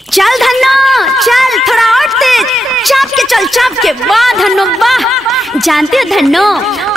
चल धन्नो, चल, थोड़ा और तेज। चाप के चल, चाप के। वाह धन्नो, वाह। जानते हो धन्नो,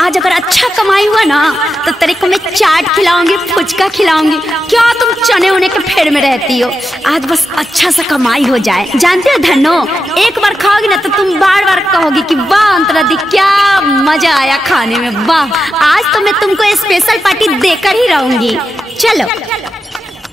आज अगर अच्छा कमाई हुआ ना तो तेरे को मैं चाट खिलाऊँगी, फुचका खिलाऊँगी। क्या तुम चने उने के फेर में रहती हो? आज बस अच्छा सा कमाई हो जाए। जानते हो धन्नो, एक बार खाओगी ना तो तुम बार बार कहोगी कि वाह अंतरा दी क्या मज़ा आया खाने में। वाह। आज तो मैं तुमको स्पेशल पार्टी देकर ही रहूँगी। चलो।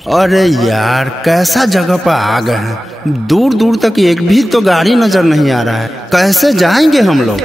अरे यार कैसा जगह पर आ गए हैं? दूर दूर तक एक भी तो गाड़ी नज़र नहीं आ रहा है। कैसे जाएँगे हम लोग?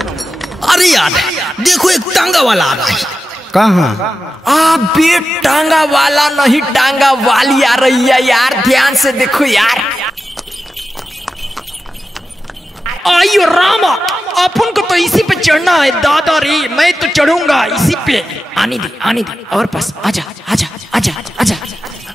अरे यार देखो एक टांगा वाला आ रहा है। कहाँ? आ बे टांगा वाला नहीं टांगा वाली आ रही है यार ध्यान से देखो यार। आयो रामा अपन को तो इसी पे चढ़ना है दादा रे मैं तो चढ़ूँगा इसी पे। आने दे आने दे और बस आजा आजा आजा आजा।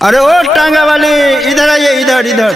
अरे ओ टांगा वाले इधर आइए इधर इधर।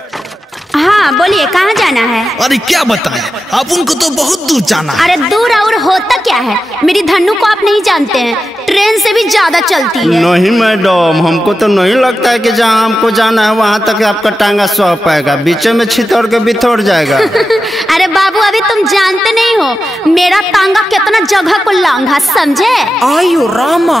हाँ बोलिए कहाँ जाना है? अरे क्या बताएँ? अपन को तो बहुत दूर जाना है। अरे दूर और होता क्या है? मेरी धन्नू को आप नहीं जानते हैं। ट्रेन से भी ज़्यादा चलती है। नहीं मैडम हमको तो नहीं लगता है कि जहाँ हमको जाना है वहाँ तक आपका टांगा सह पाएगा। बीचे में छितौर के बिथोड़ जाएगा। अरे बाबू अभी तुम जानते नहीं हो। मेरा टांगा कितना जगह को लांगा समझे? आयो रामा।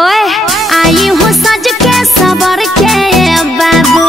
ओए आई हूँ सज के सबर के बाबू।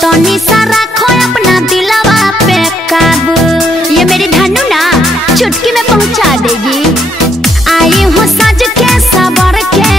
तो निशा रखो अपना दिलवा पे काबू। ये मेरी धनु ना चुटकी में पहुँचा देगी। आई हूँ सज के सबर के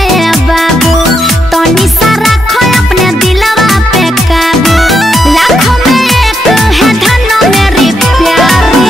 बाबू। तो निशा रखो अपने दिलवा पे काबू। लाखों में एक है धनु मेरी प्यारी।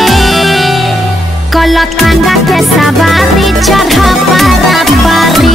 के सवारी चढ़ा पारा पारी।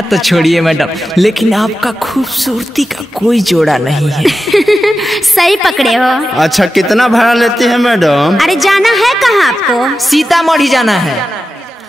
टांगा तो छोड़िए मैडम लेकिन आपका खूबसूरती का कोई जोड़ा नहीं है। सही पकड़े हो। अच्छा कितना भाड़ा लेती है मैडम? अरे जाना है कहाँ आपको? सीतामढ़ी जाना है।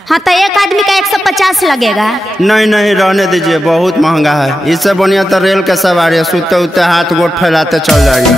हाँ तो एक आदमी का 150 लगेगा। नहीं नहीं रहने दीजिए बहुत महँगा है। इससे बढ़िया तो रेल का सवारी है सुते उते हाथ गोट फैलाते चल जाइए।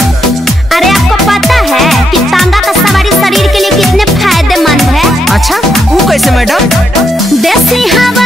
अरे आपको पता है कि तांगा का सवारी शरीर के लिए कितने फ़ायदेमंद है? अच्छा वो कैसे मैडम? देसी हवा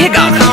इसी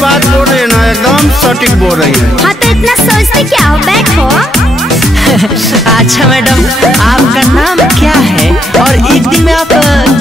बात बोल रही है ना एकदम सटीक बोल रही है। हाँ तो इतना सोचते क्या हो? बैठो। अच्छा मैडम आपका नाम क्या है? और एक दिन में आप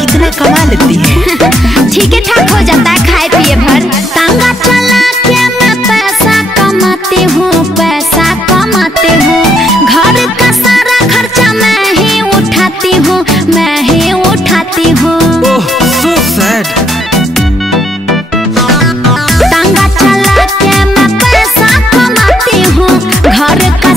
कितना कमा लेती हैं? ठीक है ठाक हो जाता है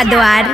आपका द्वार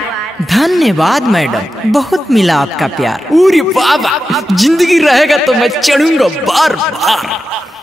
धन्यवाद मैडम। बहुत मिला आपका प्यार। पूरी बाबा ज़िंदगी रहेगा तो मैं चढ़ूँगा बार बार